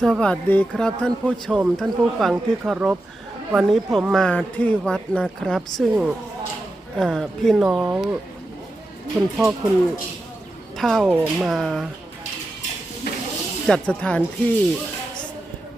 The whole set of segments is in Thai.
สวัสดีครับท่านผู้ชม ท่านผู้ฟังที่เคารพ วันนี้ผมมาที่วัดนะครับ ซึ่งพี่น้องคุณพ่อคุณเท่ามาจัดสถานที่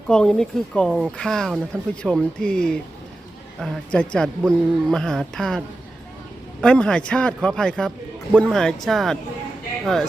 กองย่างนี้คือกองข้าวนะท่านผู้ชมที่จะจัดบุญมหาธาตุเอ้มหาชาติขออภัยครับ บุญมหาชาติ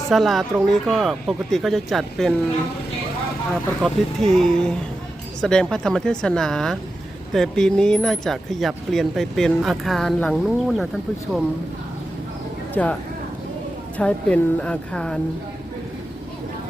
ศาลาตรงนี้ก็ปกติก็จะจัดเป็นประกอบพิธีแสดงพระธรรมเทศนา แต่ปีนี้น่าจะขยับเปลี่ยนไปเป็นอาคารหลังนู้นนะท่านผู้ชมจะใช้เป็นอาคาร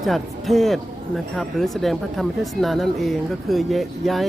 จัดเทศนะครับ หรือแสดงพระธรรมเทศนานั่นเองก็คือยย้าย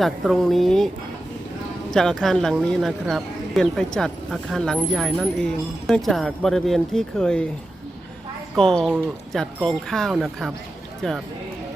จากตรงนี้จากอาคารหลังนี้นะครับ เปลี่ยนไปจัดอาคารหลังใหญ่นั่นเอง เนื่องจากบริเวณที่เคย กองจัดกองข้าวนะครับ จะ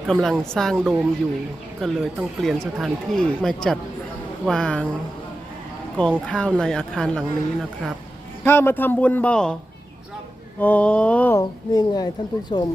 กำลังสร้างโดมอยู่ ก็เลยต้องเปลี่ยนสถานที่มาจัดวางกองข้าวในอาคารหลังนี้นะครับ ข้ามาทำบุญบ่อ๋อ นี่ไงท่านผู้ชม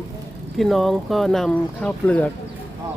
พี่น้องก็นำข้าวเปลือก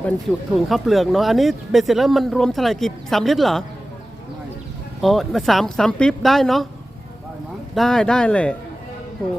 บรรจุถุงข้าวเปลือกเนาะ อันนี้เบ็ดเสร็จแล้วมันรวมเท่าไหร่กี่สามลิตรเหรอ ไม่อ๋อสามสามปิ๊บได้เนาะ ได้ได้แหละโอ้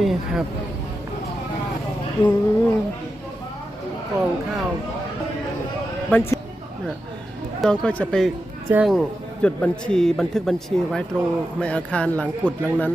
นี่ครับอืมกองข้าวบัญชีน้องก็จะไปแจ้งจุดบัญชีบันทึกบัญชีไว้ตรงในอาคารหลังกุดหลังนั้น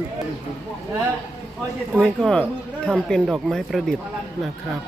อันนี้ก็ทำเป็นดอกไม้ประดิษฐ์นะครับ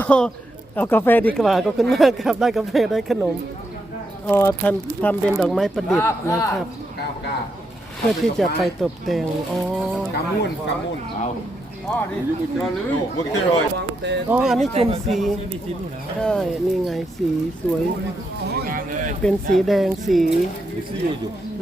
เอาเอากาแฟดีกว่าขอบคุณมากครับ ได้กาแฟได้ขนม อ๋อทำทำเป็นดอกไม้ประดิษฐ์นะครับก้าวก้าวเพื่อที่จะไปตกแต่งอ๋อกำมุนกำมุนเอาอ๋อนี่อยู่บุญเจริญบุญเจริญอ๋ออันนี้จุ่มสีใช่นี่ไงสีสวย เป็นสีแดงสี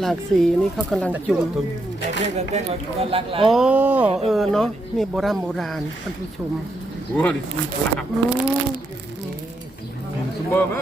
หลากสีนี่เขากำลังจุ่มอ๋อเออเนาะนี่โบราณโบราณท่านผู้ชมวัวนี่ปลาอืมสมบูรณ์ไหม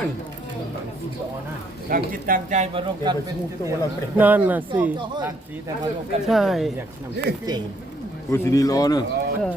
ตั้งจิตตั้งใจมารวมกันเป็นตัวเราเป็นนั่นน่ะสิ ตั้งสีแต่มารวมกันใช่บุญสินีรอเนอะใช่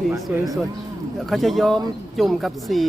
สีสวยสวยเขาจะย้อมจุ่มกับสี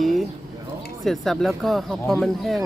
เสร็จสับแล้วก็พอมันแห้ง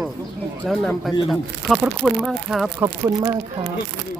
แล้วนำไปประดับขอบพระคุณมากครับ ขอบคุณมากครับ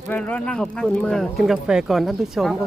แฟนร้อนนั่งขอบคุณมากกินกาแฟก่อนท่านผู้ชมโอ้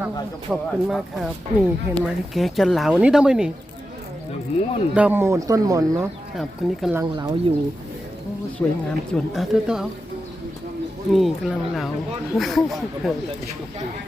ขอบคุณมากครับ นี่เห็นไหมเค้กจะเหลานี่ดำไปนี่ ดำโมนต้นหมอนเนาะครับตอนนี้กำลังเหลาอยู่โอ้สวยงามจนอะเธอต้องเอานี่กำลังเหลา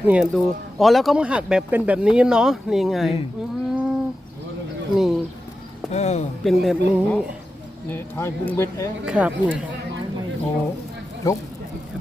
เนี่ยดูอ๋อแล้วก็มาหักแบบเป็นแบบนี้เนาะนี่ไงอืมนี่เออเป็นแบบนี้นี่ทายบุงเบ็ดเองครับนี่โอ้ยก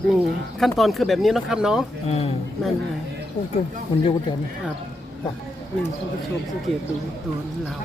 นี่ขั้นตอนคือแบบนี้นะครับเนาะเออนั่นไงโอ้ยมันอยู่เต็มครับ นี่ท่านผู้ชมสังเกตดูตัวเหลา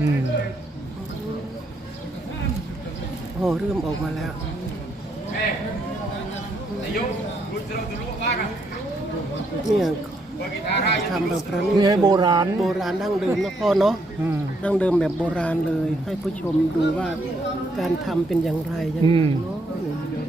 อืมโอ้เริ่มออกมาแล้วเนี่ยทำแบบประณีนี่ตให้โบราณโบราณดั้งเดิมนะพ่อเนาะอืมดั้งเดิมแบบโบราณเลย ให้ผู้ชมดูว่าการทำเป็นอย่างไรอย่างอืไรมเนาะ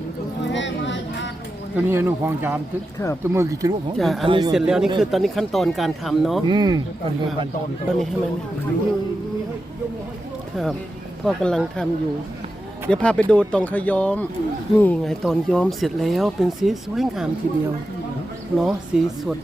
ตัวนี้นุ่งฟองจามตึ๊ดครับ ตัวมือกี่กิโลผมจ้ะอันนี้เสร็จแล้วนี่คือตอนนี้ขั้นตอนการทำเนาะอืมเป็นขั้นตอนตอนนี้ให้ไหมเนี่ยครับพ่อกำลังทำอยู่ เดี๋ยวพาไปดูตรงเขาย้อม นี่ไงตอนย้อมเสร็จแล้วเป็นสีสวยงามทีเดียวเนาะสีสด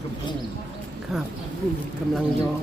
ครับนี่กำลังย้อม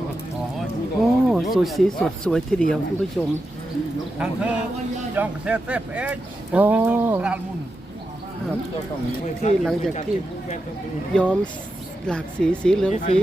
โอ้สวยสีสดสวยทีเดียวท่านผู้ชม ทางเธอยองเซเซฟเอชอ๋อลาลมุน ครับที่หลังจากที่ย้อมหลากสีสีเหลืองสี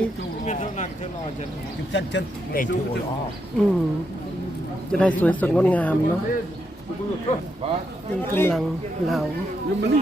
จนจนเด็กอยู่อ๋ออืมจะได้สวยสดงดงามเนาะนี่กำลังเหลานี่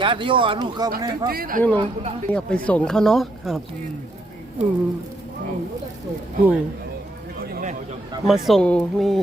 จ้าดิโยอนุก็ไม่ได้นี่เนาะนี่เอาไปส่งเขาเนาะครับ อืมอืมมาส่งนี่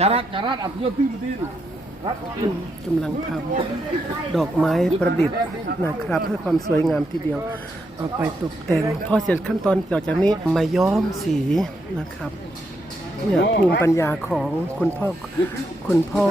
จารัดจารัดอัพยศที่บุตรอืมกำลังทำดอกไม้ประดิษฐ์นะครับ เพื่อความสวยงามทีเดียวเอาไปตกแต่งพอเสร็จขั้นตอนต่อจากนี้มาย้อมสีนะครับเนี่ยภูมิปัญญาของคุณพ่อคุณพ่อ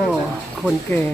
คนแก่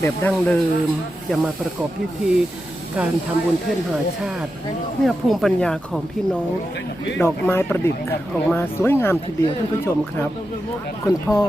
แบบดั้งเดิม จะมาประกอบพิธี การทำบุญเทศมหาชาติเนี่ยภูมิปัญญาของพี่น้อง ดอกไม้ประดิษฐ์ออกมาสวยงามทีเดียวท่านผู้ชมครับ คุณพ่อ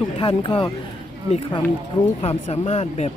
ทุกๆท่านก็มีความรู้ความสามารถแบบ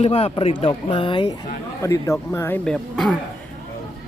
เรียกว่าประดิษฐ์ดอกไม้ ประดิษฐ์ดอกไม้แบบ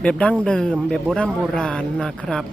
แบบดั้งเดิม แบบโบราณโบราณนะครับ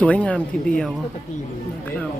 สวยงามทีเดียวนะครับ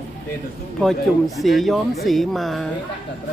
พอจุ่มสีย้อมสีมา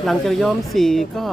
หลังจากย้อมสีก็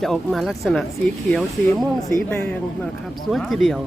จะออกมาลักษณะสีเขียวสีม่วงสีแดงนะครับ สวยทีเดียว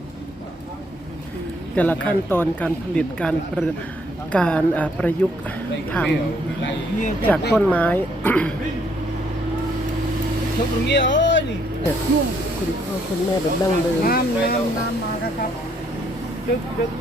แต่ละขั้นตอนการผลิตการประการประยุกต์ทำจากต้นไม้ชุบตรงนี้เอ้ยนี่คุณพ่อคุณแม่แบบดั้งเดิมน้ำน้ำน้ำมาครับดึกดึก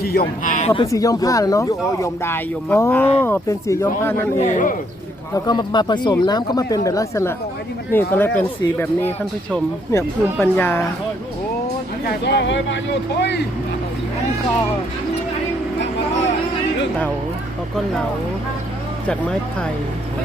สียมผ้าก็เป็นสีย้อมผ้าแล้วเนาะโยยมได้ยมอ๋มาอผ้าเป็นสีย้อมผ้านั่นเอง แล้วก็มามาผสมน้ำก็มาเป็นแบบลักษณะ นี่ก็เลยเป็นสีแบบนี้ท่านผู้ชม เนี่ยภูมิปัญญาโอ้ยซอเฮ้ยมาอยู่ถอยเหลาเขาก็เหลาจากไม้ไผ่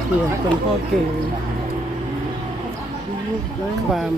เนี่ยเป็นพ่อเก่งความ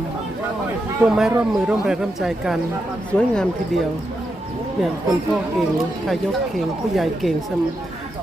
ร่วมไม้ร่วมมือร่วมแรงร่วมใจกัน สวยงามทีเดียว เนี่ยคุณพ่อเก่งทายกเก่งผู้ใหญ่เก่งสม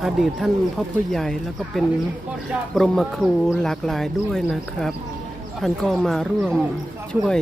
อดีตท่านพ่อผู้ใหญ่แล้วก็เป็นบรมครูหลากหลายด้วยนะครับ ท่านก็มาร่วมช่วย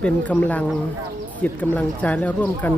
เป็นกำลังจิตกำลังใจและร่วมกัน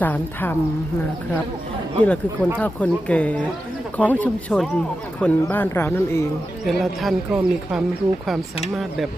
สารธรรมนะครับ นี่แหละคือคนเฒ่าคนแก่ของชุมชนคนบ้านเรานั่นเองแต่ละท่านก็มีความรู้ความสามารถแบบ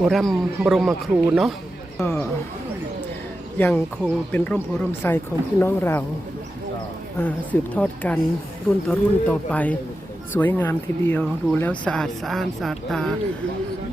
บรมบรมครูเนาะ ยังคงเป็นร่มโพร่มไทรของพี่น้องเราสืบทอดกันรุ่นต่อรุ่นต่อไป สวยงามทีเดียว ดูแล้วสะอาดสะอ้านสะอาดตา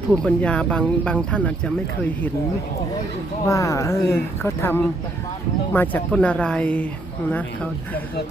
ภูมิปัญญาบางบางท่านอาจจะไม่เคยเห็น ว่าเออเขาทำมาจากต้นอะไรนะเขา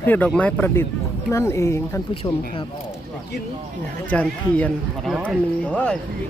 เรียกดอกไม้ประดิษฐ์นั่นเองท่านผู้ชมครับอาจารย์เพียรแล้วก็มี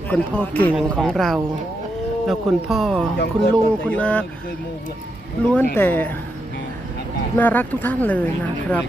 คุณพ่อเก่งของเรา แล้วคุณพ่อคุณลุงคุณอาล้วนแต่น่ารักทุกท่านเลยนะครับ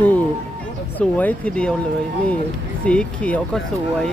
นี่สวยทีเดียวเลยนี่ สีเขียวก็สวย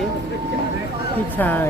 พี่ชาย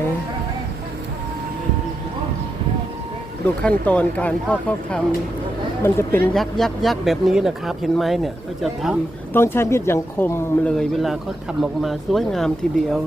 ดูขั้นตอนการพ่อเขาทำมันจะเป็นยักษ์ยักษ์ยักษ์แบบนี้นะครับ เห็นไหมเนี่ยก็จะทำต้องใช้มีดอย่างคมเลย เวลาเขาทำออกมาสวยงามทีเดียว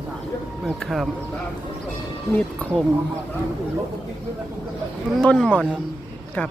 นะครับ มีดคม ต้นหม่อนกับ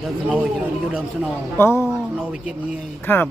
เดิมสโนว์อยู่เดิมสโนว์อ๋อสโนว์ไปเจ็บงี้ครับ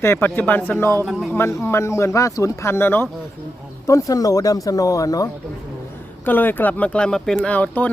แต่ปัจจุบันสโนว์มันไม่มีมันมันเหมือนว่าศูนย์พันธุ์นะเนาะเออศูนย์พันต้นสโนว์ดำสโนว์อะเนาะเดิมสโนว์ก็เลยกลับมากลายมาเป็นเอาต้น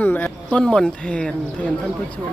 ต้นหม่อนแทนแทนท่านผู้ชม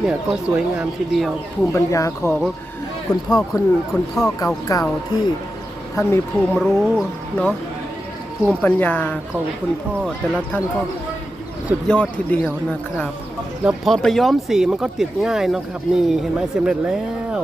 เนี่ยก็สวยงามทีเดียว ภูมิปัญญาของคุณพ่อคุณคุณพ่อเก่าๆที่ท่านมีภูมิรู้เนาะ ภูมิปัญญาของคุณพ่อ แต่ละท่านก็สุดยอดทีเดียวนะครับ แล้วพอไปย้อมสีมันก็ติดง่ายเนาะครับ นี่เห็นไหมเสร็จแล้ว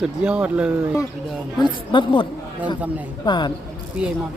สุดยอดเลย เดิมมันมันหมดเดิมตำแหน่งบาทพี่ไอ้มอน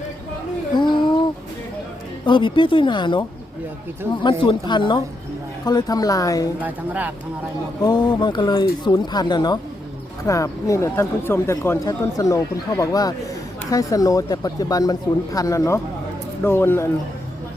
อือเออพี่เปี้ยตุ้ยหนาเนาะ เดี๋ยวกี่ทึ่งมันสูญพันธุ์เนาะ เขาเลยทำลาย ลายทั้งรากทั้งอะไรหมดโอ้ มันก็เลยสูญพันธุ์อะเนาะ ครับ นี่แหละท่านผู้ชมแต่ก่อนใช้ต้นสโนว์คุณพ่อบอกว่า ใช้สโนว์แต่ปัจจุบันมันสูญพันธุ์อะเนาะโดนอัน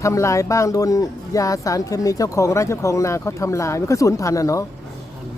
ทำลายบ้างโดนยาสารเคมีเจ้าของไร่เจ้าของนาเขาทำลายมันก็สูญพันธุ์อะเนาะ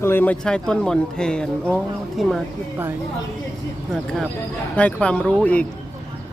ก็เลยมาใช้ต้นหม่อนแทนอ๋อที่มาที่ไปนะครับได้ความรู้อีก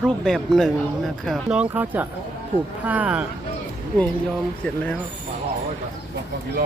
รูปแบบหนึ่งนะครับ น้องเขาจะผูกผ้านี่ยอมเสร็จแล้วบอกกิโล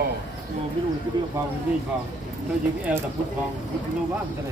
ไม่รู้ที่เรื่องฟังนี่ฟังเธอยิงแอลแต่พุทธฟังพุทธโนบ้างจะไหน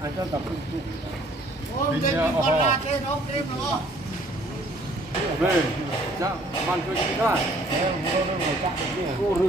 อันเจ้าแต่พุทธดิ นเนี่ยโอ้โหเจ้าบ้านเคยกินกูรึ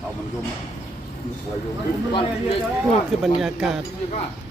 เอามันยมนี่คือบรรยากาศ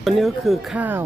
วันนี้ก็คือข้าว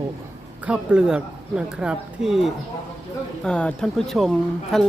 ข้าวเปลือกนะครับที่ท่านผู้ชมท่าน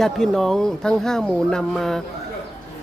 ญาติพี่น้องทั้ง 5 หมู่นำมา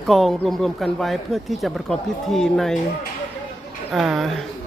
กองรวมๆกันไว้เพื่อที่จะประกอบพิธีใน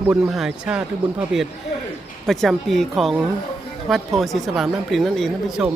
บุญมหาชาติหรือบุญพระเวทประจำปีของวัดโพธิสว่างน้ำปริงนั่นเองท่านผู้ชม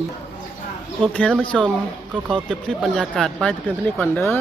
โอเคท่านผู้ชม ก็ขอเก็บคลิปบรรยากาศไว้แต่เพียงเท่านี้ก่อนเด้อ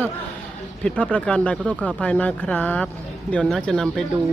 ผิดพลาดประการใดก็ต้องขออภัยนะครับ เดี๋ยวน้าจะนำไปดู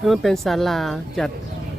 นี่มันเป็นศาลาจัด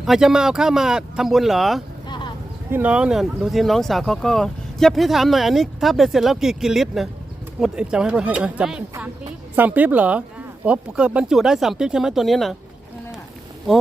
อาจจะมาเอาข้าวมาทำบุญเหรอที่น้องเนี่ยดูที่น้องสาวเขาก็เจ็บพี่ถามหน่อยอันนี้ถ้าเป็นเสร็จแล้วกี่กิลิตรนะหมดจำให้ให้อะจไม่สามปีำสามปิ๊บเหรอ โอ้เกิดบรรจุได้สามปิ๊บใช่ไหมตัวนี้น่ะนั่นแหละโอ้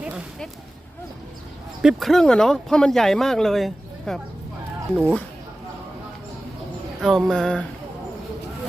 เล็ดเล็ดปิ๊บครึ่งอะเนาะเพราะมันใหญ่มากเลยครับ หนู เอามา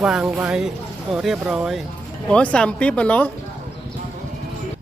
วางไว้โอ้เรียบร้อยโอ้สามปิ๊บอะเนาะ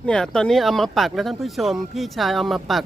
เนี่ยตอนนี้เอามาปักแล้วท่านผู้ชม พี่ชายเอามาปัก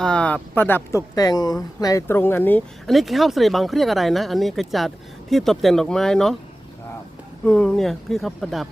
อ่าประดับตกแต่งในตรงอันนี้ อันนี้ข้าวสลีบางเขาเรียกอะไรนะ อันนี้กระจัดที่ตกแต่งดอกไม้เนาะ ครับ อืมเนี่ยพี่เขาประดับ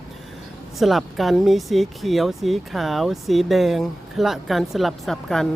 สลับกันมีสีเขียว สีขาว สีแดงคละกันสลับสับกัน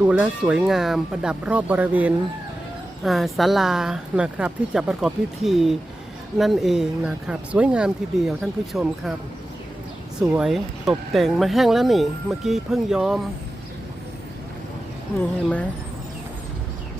ดูแลสวยงามประดับรอบบริเวณศาลานะครับ ที่จะประกอบพิธีนั่นเองนะครับ สวยงามทีเดียวท่านผู้ชมครับ สวยตกแต่งมาแห้งแล้วนี่ เมื่อกี้เพิ่งย้อมนี่เห็นไหม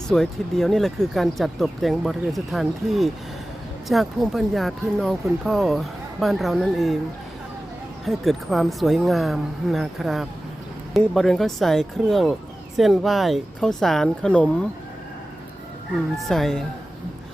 สวยทีเดียวนี่แหละคือการจัดตกแต่งบริเวณสถานที่จากภูมิปัญญาพี่น้องคุณพ่อ บ้านเรานั่นเอง ให้เกิดความสวยงามนะครับนี่บริเวณเขาใส่เครื่องเส้นไหว้ข้าวสารขนมอืมใส่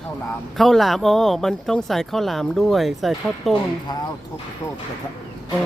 ข้าวหลามข้าวหลามอ๋อมันต้องใส่ข้าวหลามด้วย ใส่ข้าวต้มเท้าทุบโทษกระทะอ๋อ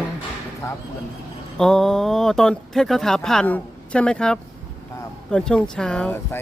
กระทะเปื้อนอ๋อตอนเทศคาถาพันใช่ไหมครับครับตอนช่วงเช้าเออใส่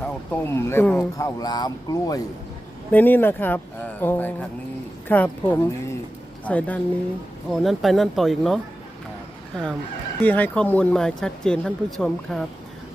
ข้าวต้มแล้วก็อืมข้าวหลามกล้วย ในนี้นะครับเอออ๋อใส่ครั้งนี้ครับผมครั้งนี้ครับใส่ด้านนี้อ๋อนั่นไปนั่นต่ออีกเนาะ ครับครับที่ให้ข้อมูลมาชัดเจนท่านผู้ชมครับ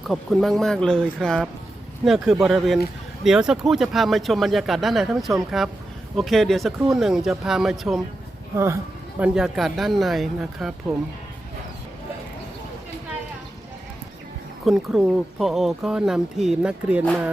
ขอบคุณมาก ๆ เลยครับนี่คือบริเวณ เดี๋ยวสักครู่จะพามาชมบรรยากาศด้านในท่านผู้ชมครับ โอเค เดี๋ยวสักครู่หนึ่งจะพามาชมอ่าบรรยากาศด้านในนะครับผม คุณครูพออก็นำทีมนักเรียนมา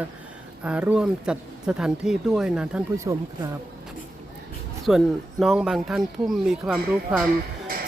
อ่าร่วมจัด สถานที่ด้วยนะท่านผู้ชมครับ ส่วนน้องบางท่านผู้มีความรู้ความ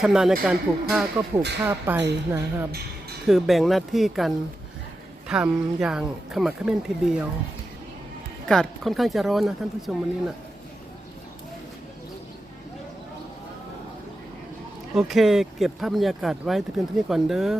ชำนาญในการผูกผ้าก็ผูกผ้าไปนะครับ คือแบ่งหน้าที่กันทำอย่างขมักขม้นทีเดียวอากาศค่อนข้างจะร้อนนะท่านผู้ชมวันนี้นะโอเค เก็บภาพบรรยากาศไว้แต่เพียงเท่านี้ก่อนเด้อ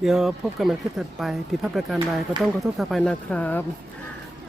เดี๋ยวพบกันใหมันคลิปถัดไปผิดพลาดประการใดก็ต้องขอโทษต่อไปนะครับ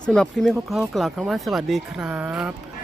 สำหรับคลิปนี้พวกเขากล่าวคำว่าสวัสดีครับ